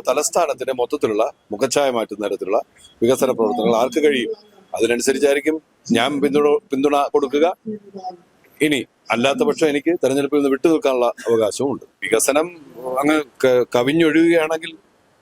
അതോടൊപ്പം തലസ്ഥാനത്തിന്റെ മൊത്തത്തിലുള്ള മുഖച്ഛായ മാറ്റുന്ന തരത്തിലുള്ള വികസന പ്രവർത്തനങ്ങൾ ആർക്ക് കഴിയും? അതിനനുസരിച്ചായിരിക്കും ഞാൻ പിന്തുണ പിന്തുണ കൊടുക്കുക. ഇനി അല്ലാത്ത പക്ഷം എനിക്ക് തെരഞ്ഞെടുപ്പിൽ നിന്ന് വിട്ടു നിൽക്കാനുള്ള അവകാശവും ഉണ്ട് വികസനം അങ്ങ് കവിഞ്ഞൊഴുകുകയാണെങ്കിൽ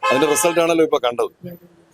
അതിന്റെ റിസൾട്ട് ആണല്ലോ ഇപ്പൊ കണ്ടത്.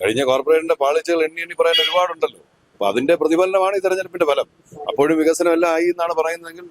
കഴിഞ്ഞ കോർപ്പറേഷന്റെ പാളിച്ചകൾ എണ്ണി എണ്ണി പറയാൻ ഒരുപാടുണ്ടല്ലോ. അപ്പൊ അതിന്റെ പ്രതിഫലനമാണ് ഈ തെരഞ്ഞെടുപ്പിന്റെ ഫലം. അപ്പോഴും വികസനം എല്ലാം ആയി എന്നാണ് പറയുന്നതെങ്കിൽ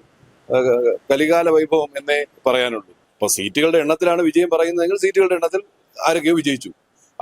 കലികാല വൈഭവം എന്നേ പറയാനുള്ളൂ. അപ്പൊ സീറ്റുകളുടെ എണ്ണത്തിലാണ് വിജയം പറയുന്നതെങ്കിൽ സീറ്റുകളുടെ എണ്ണത്തിൽ ആരൊക്കെയോ വിജയിച്ചു.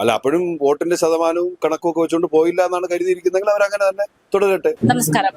അല്ല അപ്പോഴും വോട്ടിന്റെ ശതമാനവും കണക്കൊക്കെ വെച്ചുകൊണ്ട് പോയില്ല എന്നാണ് കരുതിയിരിക്കുന്നെങ്കിൽ അങ്ങനെ തന്നെ തുടരട്ടെ. നമസ്കാരം.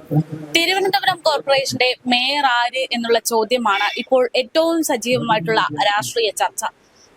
തിരുവനന്തപുരം കോർപ്പറേഷന്റെ മേയർ ആര് എന്നുള്ള ചോദ്യമാണ് ഇപ്പോൾ ഏറ്റവും സജീവമായിട്ടുള്ള രാഷ്ട്രീയ ചർച്ച.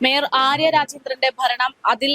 മേയർ ആര്യ രാജേന്ദ്രന്റെ ഭരണം അതിൽ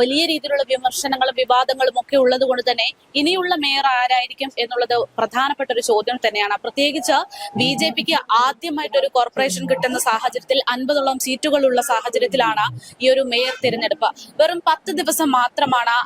വലിയ രീതിയിലുള്ള വിമർശനങ്ങളും വിവാദങ്ങളും ഒക്കെ ഉള്ളത് കൊണ്ട് തന്നെ ഇനിയുള്ള മേയർ ആരായിരിക്കും എന്നുള്ളത് പ്രധാനപ്പെട്ട ഒരു ചോദ്യം തന്നെയാണ്. പ്രത്യേകിച്ച് ബി ജെ പിക്ക് ആദ്യമായിട്ട് ഒരു കോർപ്പറേഷൻ കിട്ടുന്ന സാഹചര്യത്തിൽ അൻപതോളം സീറ്റുകളുള്ള സാഹചര്യത്തിലാണ് ഈ ഒരു മേയർ തിരഞ്ഞെടുപ്പ്. വെറും പത്ത് ദിവസം മാത്രമാണ്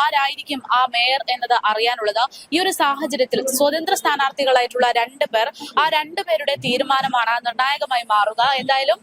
ആരായിരിക്കും ആ മേയർ എന്നത് അറിയാനുള്ളത്. ഈ ഒരു സാഹചര്യത്തിൽ സ്വതന്ത്ര സ്ഥാനാർത്ഥികളായിട്ടുള്ള രണ്ട് പേർ ആ രണ്ടുപേരുടെ തീരുമാനമാണ് നിർണായകമായി മാറുക. എന്തായാലും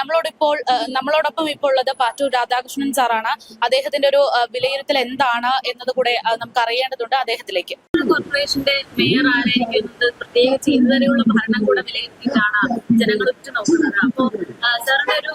നമ്മളോട് നമ്മളോടിപ്പോൾ ആ, നമ്മളോടൊപ്പം ഇപ്പോൾ ഉള്ളത് പാറ്റൂർ രാധാകൃഷ്ണൻ സാറാണ്. അദ്ദേഹത്തിന്റെ ഒരു വിലയിരുത്തൽ എന്താണ് എന്നത് കൂടെ നമുക്ക് അറിയേണ്ടതുണ്ട് അദ്ദേഹത്തിലേക്ക്. കോർപ്പറേഷന്റെ മേയർ ആരായിരിക്കും എന്നത് പ്രത്യേകിച്ച് ഇതുവരെയുള്ള ഭരണകൂട വിലയിരുത്തിയിട്ടാണ് ജനങ്ങൾ ഉറ്റുനോക്കുന്നത്. അപ്പോ സാറിന്റെ ഒരു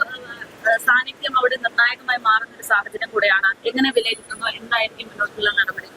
സാന്നിധ്യം അവിടെ നിർണായകമായി മാറുന്ന ഒരു സാഹചര്യം കൂടെയാണ് എങ്ങനെ വിലയിരുത്തുന്നു എന്തായിരിക്കും മുന്നോട്ടുള്ള നടപടി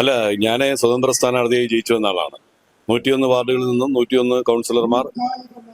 അല്ല ഞാൻ സ്വതന്ത്ര സ്ഥാനാർത്ഥിയായി ജയിച്ചു വന്ന ആളാണ്. നൂറ്റിയൊന്ന് വാർഡുകളിൽ നിന്നും നൂറ്റിയൊന്ന് കൗൺസിലർമാർ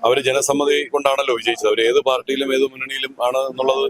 അവർ ജനസമ്മതി കൊണ്ടാണല്ലോ വിജയിച്ചത്. അവർ ഏത് പാർട്ടിയിലും ഏത് മുന്നണിയിലും ആണ് എന്നുള്ളത്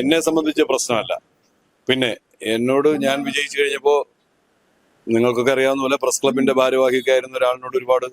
എന്നെ സംബന്ധിച്ച് പ്രശ്നമല്ല. പിന്നെ എന്നോട് ഞാൻ വിജയിച്ചു കഴിഞ്ഞപ്പോൾ നിങ്ങൾക്കൊക്കെ അറിയാവുന്ന പോലെ പ്രസ് ക്ലബിന്റെ ഭാരവാഹിക്കായിരുന്ന ഒരാളിനോട് ഒരുപാട്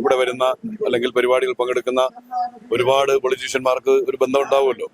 ഇവിടെ വരുന്ന അല്ലെങ്കിൽ പരിപാടികൾ പങ്കെടുക്കുന്ന ഒരുപാട് പൊളിറ്റീഷ്യന്മാർക്ക് ഒരു ബന്ധം ഉണ്ടാവുമല്ലോ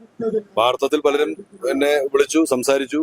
വാർത്തത്തിൽ പലരും എന്നെ വിളിച്ചു സംസാരിച്ചു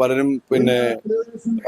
പലരും പിന്നെ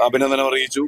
അഭിനന്ദനം അറിയിച്ചു.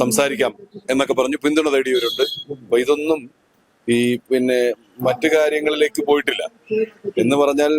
സംസാരിക്കാം എന്നൊക്കെ പറഞ്ഞു പിന്തുണ തേടിയവരുണ്ട്. അപ്പൊ ഇതൊന്നും ഈ പിന്നെ മറ്റു കാര്യങ്ങളിലേക്ക് പോയിട്ടില്ല. എന്ന് പറഞ്ഞാൽ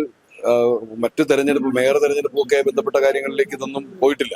മറ്റു തെരഞ്ഞെടുപ്പ് മേയർ തെരഞ്ഞെടുപ്പും ഒക്കെ ബന്ധപ്പെട്ട കാര്യങ്ങളിലേക്ക് ഇതൊന്നും പോയിട്ടില്ല.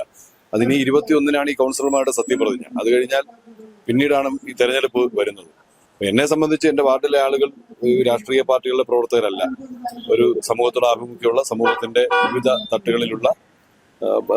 അതിന് ഇരുപത്തി ഒന്നിനാണ് ഈ കൗൺസിലർമാരുടെ സത്യപ്രതിജ്ഞ അത് കഴിഞ്ഞാൽ പിന്നീടാണ് ഈ തെരഞ്ഞെടുപ്പ് വരുന്നത്. എന്നെ സംബന്ധിച്ച് എന്റെ വാർഡിലെ ആളുകൾ രാഷ്ട്രീയ പാർട്ടികളുടെ പ്രവർത്തകരല്ല. ഒരു സമൂഹത്തോട് ആഭിമുഖ്യമുള്ള സമൂഹത്തിന്റെ വിവിധ തട്ടുകളിലുള്ള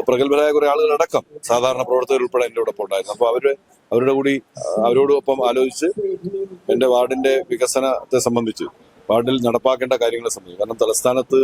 പ്രഗത്ഭരായ കുറെ ആളുകൾ അടക്കം സാധാരണ പ്രവർത്തകർ ഉൾപ്പെടെ എന്റെ ഒപ്പം ഉണ്ടായിരുന്നു അപ്പോൾ അവർ അവരുടെ കൂടി അവരോടൊപ്പം ആലോചിച്ച് എന്റെ വാർഡിന്റെ വികസനത്തെ സംബന്ധിച്ച് വാർഡിൽ നടപ്പാക്കേണ്ട കാര്യങ്ങളെ സംബന്ധിച്ച് കാരണം തലസ്ഥാനത്ത്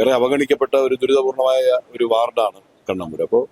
ഏറെ അവഗണിക്കപ്പെട്ട ഒരു ദുരിതപൂർണമായ ഒരു വാർഡാണ് കണ്ണമ്പൂർ അപ്പോൾ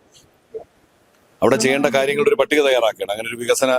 അവിടെ ചെയ്യേണ്ട കാര്യങ്ങളുടെ ഒരു പട്ടിക തയ്യാറാക്കുകയാണ്. അങ്ങനെ ഒരു വികസന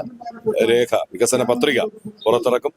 രേഖ വികസന പത്രിക പുറത്തിറക്കും.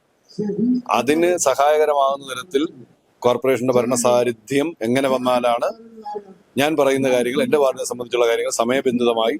അതിന് സഹായകരമാകുന്ന തരത്തിൽ കോർപ്പറേഷന്റെ ഭരണസാരിധ്യം എങ്ങനെ വന്നാലാണ് ഞാൻ പറയുന്ന കാര്യങ്ങൾ എന്റെ വാർഡിനെ സംബന്ധിച്ചുള്ള കാര്യങ്ങൾ സമയബന്ധിതമായി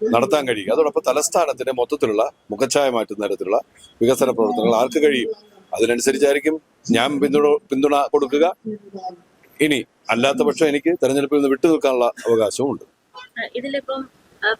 നടത്താൻ കഴിയും. അതോടൊപ്പം തലസ്ഥാനത്തിന്റെ മൊത്തത്തിലുള്ള മുഖച്ഛായ മാറ്റുന്ന തരത്തിലുള്ള വികസന പ്രവർത്തനങ്ങൾ ആർക്ക് കഴിയും? അതിനനുസരിച്ചായിരിക്കും ഞാൻ പിന്തുണ പിന്തുണ കൊടുക്കുക. ഇനി അല്ലാത്ത പക്ഷം എനിക്ക് തെരഞ്ഞെടുപ്പിൽ നിന്ന് വിട്ടു നിൽക്കാനുള്ള അവകാശവും ഉണ്ട് ഇതിലിപ്പം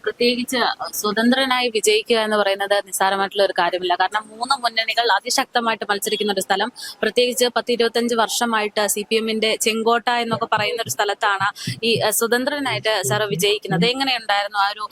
പ്രത്യേകിച്ച് സ്വതന്ത്രനായി വിജയിക്കുക എന്ന് പറയുന്നത് നിസ്സാരമായിട്ടുള്ള ഒരു കാര്യമില്ല. കാരണം മൂന്ന് മുന്നണികൾ അതിശക്തമായിട്ട് മത്സരിക്കുന്ന ഒരു സ്ഥലം പ്രത്യേകിച്ച് പത്ത് ഇരുപത്തഞ്ച് വർഷമായിട്ട് സി പി എമ്മിന്റെ ചെങ്കോട്ട എന്നൊക്കെ പറയുന്ന ഒരു സ്ഥലത്താണ് ഈ സ്വതന്ത്രനായിട്ട് സാർ വിജയിക്കുന്നത്. എങ്ങനെയുണ്ടായിരുന്നു ആ ഒരു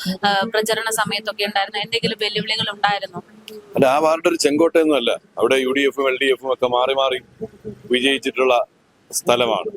പ്രചരണ സമയത്തൊക്കെ ഉണ്ടായിരുന്നു? എന്തെങ്കിലും വെല്ലുവിളികൾ ഉണ്ടായിരുന്നു? അല്ല ആ വാർഡ് ഒരു ചെങ്കോട്ടയൊന്നും അല്ല. അവിടെ യു ഡി എഫും എൽ ഡി എഫും ഒക്കെ മാറി മാറി വിജയിച്ചിട്ടുള്ള സ്ഥലമാണ്.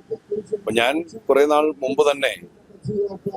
അപ്പൊ ഞാൻ കുറെ നാൾ മുമ്പ് തന്നെ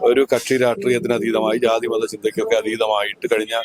ഒരു കക്ഷി രാഷ്ട്രീയത്തിന് അതീതമായി ജാതി മത ചിന്തയ്ക്കൊക്കെ അതീതമായിട്ട് കഴിഞ്ഞ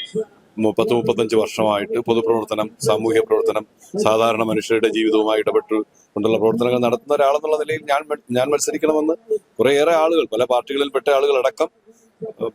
മുപ്പത്ത് മുപ്പത്തഞ്ച് വർഷമായിട്ട് പൊതുപ്രവർത്തനം സാമൂഹ്യ പ്രവർത്തനം സാധാരണ മനുഷ്യരുടെ ജീവിതവുമായി ഇടപെട്ട് കൊണ്ടുള്ള പ്രവർത്തനങ്ങൾ നടത്തുന്ന ഒരാളെന്നുള്ള നിലയിൽ ഞാൻ ഞാൻ മത്സരിക്കണമെന്ന് കുറേയേറെ ആളുകൾ പല പാർട്ടികളിൽപ്പെട്ട ആളുകൾ അടക്കം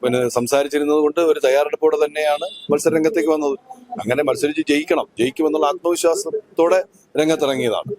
പിന്നെ സംസാരിച്ചിരുന്നത് കൊണ്ട് ഒരു തയ്യാറെടുപ്പോടെ തന്നെയാണ് മത്സര രംഗത്തേക്ക് വന്നത്. അങ്ങനെ മത്സരിച്ച് ജയിക്കണം. ജയിക്കുമെന്നുള്ള ആത്മവിശ്വാസത്തോടെ രംഗത്തിറങ്ങിയതാണ്.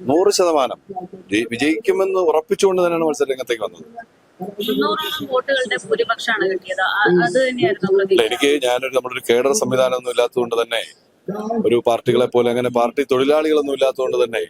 നൂറ് ശതമാനം. ജയി- വിജയിക്കുമെന്ന് ഉറപ്പിച്ചുകൊണ്ട് തന്നെയാണ് മത്സര രംഗത്തേക്ക് വന്നത് എനിക്ക് ഞാനൊരു നമ്മളൊരു കേഡർ സംവിധാനം ഒന്നും ഇല്ലാത്തതുകൊണ്ട് തന്നെ ഒരു പാർട്ടികളെ പോലെ അങ്ങനെ പാർട്ടി തൊഴിലാളികളൊന്നും ഇല്ലാത്തതുകൊണ്ട് തന്നെ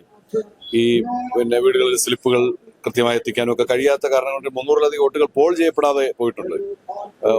ഈ പിന്നെ വീടുകളിൽ സ്ലിപ്പുകൾ കൃത്യമായി എത്തിക്കാനും ഒക്കെ കഴിയാത്ത കാരണം കൊണ്ട് മുന്നൂറിലധികം വോട്ടുകൾ പോൾ ചെയ്യപ്പെടാതെ പോയിട്ടുണ്ട്.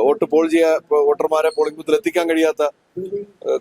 വോട്ട് പോൾ ചെയ്യാ വോട്ടർമാരെ പോളിംഗ് ബൂത്തിൽ എത്തിക്കാൻ കഴിയാത്ത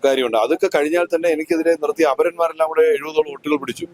കാര്യമുണ്ട്. അതൊക്കെ കഴിഞ്ഞാൽ തന്നെ എനിക്കെതിരെ നിർത്തിയ അപരന്മാരെല്ലാം കൂടെ എഴുപതോളം വോട്ടുകൾ പിടിച്ചു.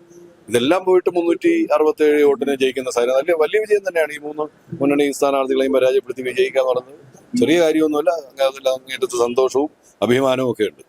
ഇതെല്ലാം പോയിട്ട് മുന്നൂറ്റി അറുപത്തി ഏഴ് വോട്ടിന് ജയിക്കുന്ന സാധനം വലിയ വലിയ വിജയം തന്നെയാണ് ഈ മൂന്ന് മുന്നണി സ്ഥാനാർത്ഥികളെയും പരാജയപ്പെടുത്തി വിജയിക്കുക എന്ന് പറയുന്നത് ചെറിയ കാര്യമൊന്നുമല്ല അതിൽ അങ്ങേറ്റത്ത് സന്തോഷവും അഭിമാനവും ഒക്കെ ഉണ്ട്.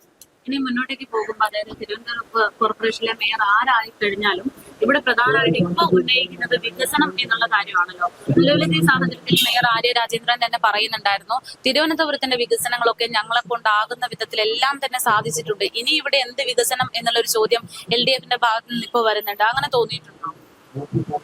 ഇനി മുന്നോട്ടേക്ക് പോകുമ്പോൾ അതായത് തിരുവനന്തപുരം കോർപ്പറേഷനിലെ മേയർ ആരായി കഴിഞ്ഞാലും ഇവിടെ പ്രധാനമായിട്ട് ഇപ്പൊ ഉന്നയിക്കുന്നത് വികസനം എന്നുള്ള കാര്യമാണല്ലോ. നിലവിലത്തെ സാഹചര്യത്തിൽ മേയർ ആര്യ രാജേന്ദ്രൻ തന്നെ പറയുന്നുണ്ടായിരുന്നു തിരുവനന്തപുരത്തിന്റെ വികസനങ്ങളൊക്കെ ഞങ്ങളെ കൊണ്ടാകുന്ന വിധത്തിൽ എല്ലാം തന്നെ സാധിച്ചിട്ടുണ്ട്. ഇനി ഇവിടെ എന്ത് വികസനം എന്നുള്ള ഒരു ചോദ്യം എൽ ഡി എഫിന്റെ ഭാഗത്ത് നിന്ന് ഇപ്പോൾ വരുന്നുണ്ട്. അങ്ങനെ തോന്നിയിട്ടുണ്ടോ?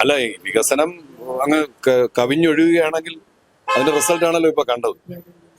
അല്ല വികസനം അങ്ങ് കവിഞ്ഞൊഴുകുകയാണെങ്കിൽ അതിന്റെ റിസൾട്ട് ആണല്ലോ ഇപ്പൊ കണ്ടത്.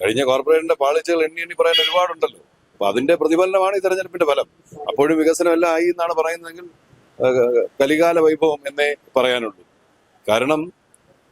കഴിഞ്ഞ കോർപ്പറേഷന്റെ പാളിച്ചകൾ എണ്ണി എണ്ണി പറയാൻ ഒരുപാടുണ്ടല്ലോ. അപ്പൊ അതിന്റെ പ്രതിഫലനമാണ് ഈ തെരഞ്ഞെടുപ്പിന്റെ ഫലം. അപ്പോഴും വികസനം എല്ലാം ആയി എന്നാണ് പറയുന്നതെങ്കിൽ കലികാല വൈഭവം എന്നേ പറയാനുള്ളൂ. കാരണം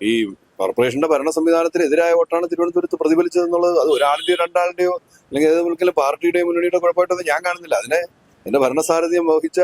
ഈ കോർപ്പറേഷന്റെ ഭരണ സംവിധാനത്തിന് എതിരായ വോട്ടാണ് തിരുവനന്തപുരത്ത് പ്രതിഫലിച്ചതെന്നുള്ളത് അത് ഒരാളുടെയോ രണ്ടാളുടെയോ അല്ലെങ്കിൽ ഏതെങ്കിലും പാർട്ടിയുടെയോ മുന്നണിയുടെ കുഴപ്പമായിട്ടൊന്നും ഞാൻ കാണുന്നില്ല. അതിനെ എന്റെ ഭരണസാരഥ്യം വഹിച്ച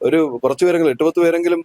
ഒരു കുറച്ചു പേരെങ്കിലും എട്ട് പത്ത് പേരെങ്കിലും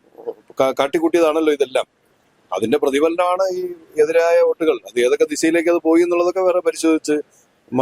കാട്ടിക്കൂട്ടിയതാണല്ലോ ഇതെല്ലാം. അതിന്റെ പ്രതിഫലനമാണ് ഈ എതിരായ വോട്ടുകൾ. അത് ഏതൊക്കെ ദിശയിലേക്ക് അത് പോയി എന്നുള്ളതൊക്കെ വേറെ പരിശോധിച്ച്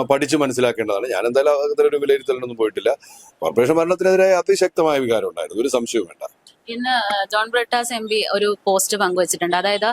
പഠിച്ച് മനസ്സിലാക്കേണ്ടതാണ്. ഞാൻ എന്തായാലും അത്തരം ഒരു വിലയിരുത്തലിനൊന്നും പോയിട്ടില്ല. കോർപ്പറേഷൻ ഭരണത്തിനെതിരെ അതിശക്തമായ വികാരം ഉണ്ടായിരുന്നു. ഒരു സംശയവും വേണ്ട. ഇന്ന് ജോൺ ബ്രിട്ടാസ് എം പി ഒരു പോസ്റ്റ് പങ്കുവച്ചിട്ടുണ്ട്. അതായത്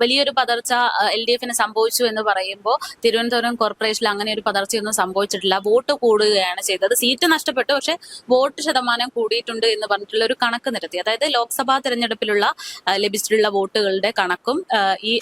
വലിയൊരു പതർച്ച എൽ ഡി എഫിന് സംഭവിച്ചു എന്ന് പറയുമ്പോൾ തിരുവനന്തപുരം കോർപ്പറേഷനിൽ അങ്ങനെ ഒരു പതർച്ചയൊന്നും സംഭവിച്ചിട്ടില്ല. വോട്ട് കൂടുകയാണ് ചെയ്തത്. സീറ്റ് നഷ്ടപ്പെട്ടു പക്ഷെ വോട്ട് ശതമാനം കൂടിയിട്ടുണ്ട് എന്ന് പറഞ്ഞിട്ടുള്ള ഒരു കണക്ക് നിരത്തി. അതായത് ലോക്സഭാ തെരഞ്ഞെടുപ്പിലുള്ള ലഭിച്ചിട്ടുള്ള വോട്ടുകളുടെ കണക്കും ഈ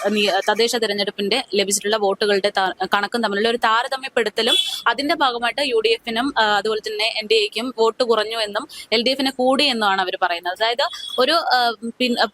തദ്ദേശ തെരഞ്ഞെടുപ്പിന്റെ ലഭിച്ചിട്ടുള്ള വോട്ടുകളുടെ കണക്കും തമ്മിലുള്ള ഒരു താരതമ്യപ്പെടുത്തലും അതിന്റെ ഭാഗമായിട്ട് യു ഡി എഫിനും അതുപോലെ തന്നെ എൻ ഡി എക്കും വോട്ട് കുറഞ്ഞു എന്നും എൽ ഡി എഫിന് കൂടി എന്നുമാണ് അവർ പറയുന്നത്. അതായത് ഒരു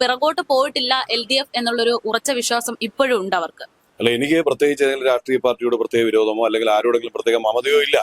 പിറകോട്ട് പോയിട്ടില്ല എൽ ഡി എഫ് എന്നുള്ളൊരു ഉറച്ച വിശ്വാസം ഇപ്പോഴും ഉണ്ട് അവർക്ക്. അല്ല എനിക്ക് പ്രത്യേകിച്ച് ഏതെങ്കിലും രാഷ്ട്രീയ പാർട്ടിയോട് പ്രത്യേക വിരോധമോ അല്ലെങ്കിൽ ആരോടെങ്കിലും പ്രത്യേക മമതയോ ഇല്ല.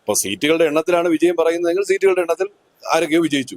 അപ്പൊ സീറ്റുകളുടെ എണ്ണത്തിലാണ് വിജയം പറയുന്നതെങ്കിൽ സീറ്റുകളുടെ എണ്ണത്തിൽ ആരൊക്കെയോ വിജയിച്ചു.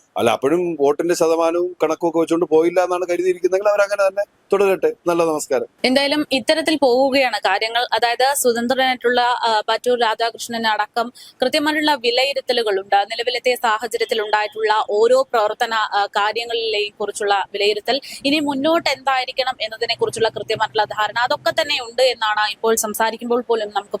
അല്ല അപ്പോഴും വോട്ടിന്റെ ശതമാനവും കണക്കും ഒക്കെ വെച്ചുകൊണ്ട് പോയില്ല എന്നാണ് കരുതിയിരിക്കുന്നതെങ്കിൽ അവരങ്ങനെ തന്നെ തുടരട്ടെ. നല്ല നമസ്കാരം. എന്തായാലും ഇത്തരത്തിൽ പോവുകയാണ് കാര്യങ്ങൾ. അതായത് സ്വതന്ത്രനായിട്ടുള്ള പാറ്റൂർ രാധാകൃഷ്ണൻ അടക്കം കൃത്യമായിട്ടുള്ള വിലയിരുത്തലുകളുണ്ട്. നിലവിലത്തെ സാഹചര്യത്തിൽ ഉണ്ടായിട്ടുള്ള ഓരോ പ്രവർത്തന കാര്യങ്ങളിലെയും കുറിച്ചുള്ള വിലയിരുത്തൽ. ഇനി മുന്നോട്ട് എന്തായിരിക്കണം എന്നതിനെ കുറിച്ചുള്ള കൃത്യമായിട്ടുള്ള ധാരണ അതൊക്കെ തന്നെ ഉണ്ട് എന്നാണ് ഇപ്പോൾ സംസാരിക്കുമ്പോൾ പോലും നമുക്ക്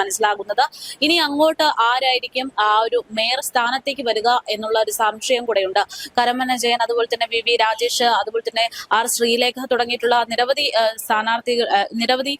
മനസ്സിലാകുന്നത്. ഇനി അങ്ങോട്ട് ആരായിരിക്കും ആ ഒരു മേയർ സ്ഥാനത്തേക്ക് വരിക എന്നുള്ള ഒരു സംശയം കൂടെയുണ്ട്. കരമന ജയൻ അതുപോലെ തന്നെ വി വി രാജേഷ് അതുപോലെ തന്നെ ആർ ശ്രീലേഖ തുടങ്ങിയിട്ടുള്ള നിരവധി സ്ഥാനാർത്ഥികൾ നിരവധി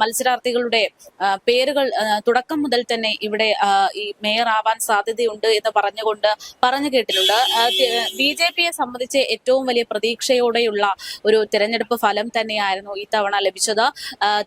മത്സരാർത്ഥികളുടെ പേരുകൾ തുടക്കം മുതൽ തന്നെ ഇവിടെ ഈ മേയർ ആവാൻ സാധ്യതയുണ്ട് എന്ന് പറഞ്ഞുകൊണ്ട് പറഞ്ഞു കേട്ടിട്ടുണ്ട്. ബി ജെ പിയെ സംബന്ധിച്ച് ഏറ്റവും വലിയ പ്രതീക്ഷയോടെയുള്ള ഒരു തെരഞ്ഞെടുപ്പ് ഫലം തന്നെയായിരുന്നു ഇത്തവണ ലഭിച്ചത്.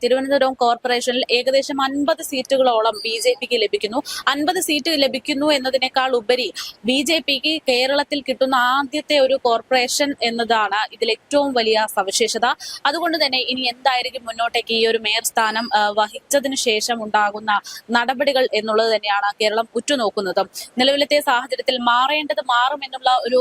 തിരുവനന്തപുരം കോർപ്പറേഷനിൽ ഏകദേശം അൻപത് സീറ്റുകളോളം ബി ജെ പിക്ക് ലഭിക്കുന്നു. അൻപത് സീറ്റ് ലഭിക്കുന്നു എന്നതിനേക്കാൾ ഉപരി ബി ജെ പിക്ക് കേരളത്തിൽ കിട്ടുന്ന ആദ്യത്തെ ഒരു കോർപ്പറേഷൻ എന്നതാണ് ഇതിൽ ഏറ്റവും വലിയ സവിശേഷത. അതുകൊണ്ട് തന്നെ ഇനി എന്തായിരിക്കും മുന്നോട്ടേക്ക് ഈ ഒരു മേയർ സ്ഥാനം വഹിച്ചതിന് ശേഷം ഉണ്ടാകുന്ന നടപടികൾ എന്നുള്ളത് തന്നെയാണ് കേരളം ഉറ്റുനോക്കുന്നത്. നിലവിലത്തെ സാഹചര്യത്തിൽ മാറേണ്ടത് മാറും എന്നുള്ള ഒരു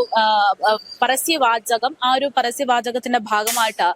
പരസ്യവാചകം ആ ഒരു പരസ്യവാചകത്തിന്റെ ഭാഗമായിട്ട്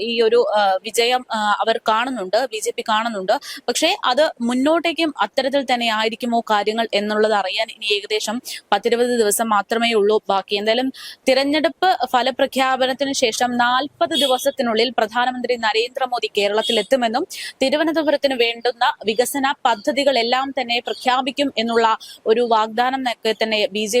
ഈ ഒരു വിജയം അവർ കാണുന്നുണ്ട് ബി ജെ പി കാണുന്നുണ്ട്. പക്ഷേ അത് മുന്നോട്ടേക്കും അത്തരത്തിൽ തന്നെ ആയിരിക്കുമോ കാര്യങ്ങൾ എന്നുള്ളത് അറിയാൻ ഇനി ഏകദേശം പത്തിരുപത് ദിവസം മാത്രമേ ഉള്ളൂ ബാക്കി എന്തായാലും തിരഞ്ഞെടുപ്പ് ഫലപ്രഖ്യാപനത്തിന് ശേഷം നാൽപ്പത് ദിവസത്തിനുള്ളിൽ പ്രധാനമന്ത്രി നരേന്ദ്രമോദി കേരളത്തിൽ എത്തുമെന്നും തിരുവനന്തപുരത്തിന് വേണ്ടുന്ന വികസന പദ്ധതികളെല്ലാം തന്നെ പ്രഖ്യാപിക്കും എന്നുള്ള ഒരു വാഗ്ദാനം തന്നെ ബി ജെ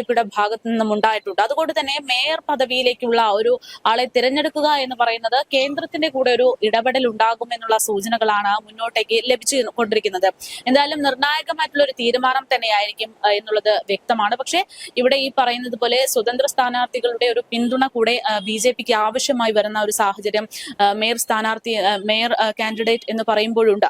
പിയുടെ ഭാഗത്തു നിന്നും ഉണ്ടായിട്ടുണ്ട്. അതുകൊണ്ട് തന്നെ മേയർ പദവിയിലേക്കുള്ള ഒരു ആളെ തിരഞ്ഞെടുക്കുക എന്ന് പറയുന്നത് കേന്ദ്രത്തിന്റെ കൂടെ ഒരു ഇടപെടൽ ഉണ്ടാകും എന്നുള്ള സൂചനകളാണ് മുന്നോട്ടേക്ക് ലഭിച്ചു കൊണ്ടിരിക്കുന്നത് എന്തായാലും നിർണായകമായിട്ടുള്ള ഒരു തീരുമാനം തന്നെയായിരിക്കും എന്നുള്ളത് വ്യക്തമാണ്. പക്ഷെ ഇവിടെ ഈ പറയുന്നത് പോലെ സ്വതന്ത്ര സ്ഥാനാർത്ഥികളുടെ ഒരു പിന്തുണ കൂടെ ബി ആവശ്യമായി വരുന്ന ഒരു സാഹചര്യം ആ, മേയർ സ്ഥാനാർത്ഥി മേയർ കാൻഡിഡേറ്റ് എന്ന് പറയുമ്പോഴുണ്ട്.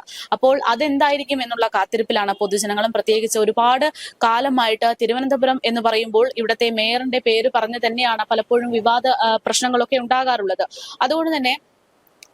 അപ്പോൾ അതെന്തായിരിക്കും എന്നുള്ള കാത്തിരിപ്പിലാണ് പൊതുജനങ്ങളും പ്രത്യേകിച്ച് ഒരുപാട് കാലമായിട്ട് തിരുവനന്തപുരം എന്ന് പറയുമ്പോൾ ഇവിടുത്തെ മേയറിന്റെ പേര് പറഞ്ഞ് തന്നെയാണ് പലപ്പോഴും വിവാദ പ്രശ്നങ്ങളൊക്കെ ഉണ്ടാകാറുള്ളത്. അതുകൊണ്ട് തന്നെ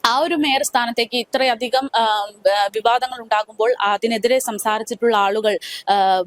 ആ ഒരു മേയർ സ്ഥാനത്തേക്ക് ഇത്രയധികം വിവാദങ്ങൾ ഉണ്ടാകുമ്പോൾ അതിനെതിരെ സംസാരിച്ചിട്ടുള്ള ആളുകൾ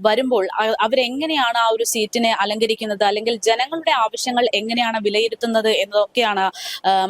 വരുമ്പോൾ അവരെങ്ങനെയാണ് ആ ഒരു സീറ്റിനെ അലങ്കരിക്കുന്നത്? അല്ലെങ്കിൽ ജനങ്ങളുടെ ആവശ്യങ്ങൾ എങ്ങനെയാണ് വിലയിരുത്തുന്നത് എന്നതൊക്കെയാണ്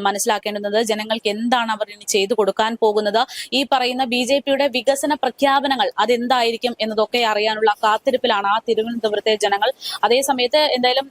മനസ്സിലാക്കേണ്ടുന്നത്. ജനങ്ങൾക്ക് എന്താണ് അവർ ഇനി ചെയ്തു കൊടുക്കാൻ പോകുന്നത്? ഈ പറയുന്ന ബി ജെ പിയുടെ വികസന പ്രഖ്യാപനങ്ങൾ അതെന്തായിരിക്കും എന്നതൊക്കെ അറിയാനുള്ള കാത്തിരിപ്പിലാണ് ആ തിരുവനന്തപുരത്തെ ജനങ്ങൾ. അതേസമയത്ത് എന്തായാലും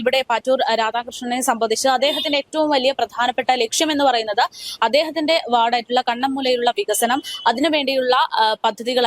ഇവിടെ പാറ്റൂർ രാധാകൃഷ്ണനെ സംബന്ധിച്ച് അദ്ദേഹത്തിന്റെ ഏറ്റവും വലിയ പ്രധാനപ്പെട്ട ലക്ഷ്യം എന്ന് പറയുന്നത് അദ്ദേഹത്തിന്റെ വാർഡായിട്ടുള്ള കണ്ണമ്മൂലയിലുള്ള വികസനം അതിനുവേണ്ടിയുള്ള പദ്ധതികൾ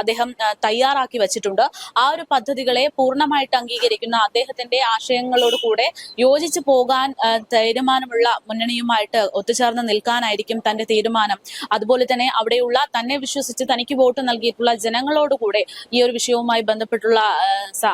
അദ്ദേഹം തയ്യാറാക്കി വെച്ചിട്ടുണ്ട്. ആ ഒരു പദ്ധതികളെ പൂർണമായിട്ട് അംഗീകരിക്കുന്ന അദ്ദേഹത്തിന്റെ ആശയങ്ങളോട് കൂടെ യോജിച്ചു പോകാൻ തീരുമാനമുള്ള മുന്നണിയുമായിട്ട് ഒത്തുചേർന്ന് നിൽക്കാനായിരിക്കും തന്റെ തീരുമാനം. അതുപോലെ തന്നെ അവിടെയുള്ള തന്നെ വിശ്വസിച്ച് തനിക്ക് വോട്ട് നൽകിയിട്ടുള്ള ജനങ്ങളോടുകൂടെ ഈ ഒരു വിഷയവുമായി ബന്ധപ്പെട്ടുള്ള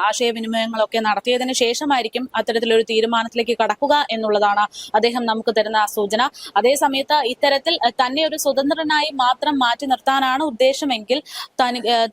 ആശയവിനിമയങ്ങളൊക്കെ നടത്തിയതിന് ശേഷമായിരിക്കും അത്തരത്തിലൊരു തീരുമാനത്തിലേക്ക് കടക്കുക എന്നുള്ളതാണ് അദ്ദേഹം നമുക്ക് തരുന്ന സൂചന. അതേ സമയത്ത് ഇത്തരത്തിൽ തന്നെ ഒരു സ്വതന്ത്രനായി മാത്രം മാറ്റി നിർത്താനാണ് ഉദ്ദേശമെങ്കിൽ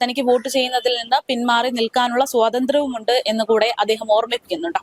തനിക്ക് വോട്ട് ചെയ്യുന്നതിൽ നിന്ന് പിന്മാറി നിൽക്കാനുള്ള സ്വാതന്ത്ര്യവുമുണ്ട് എന്ന് കൂടെ അദ്ദേഹം ഓർമ്മിപ്പിക്കുന്നുണ്ട്.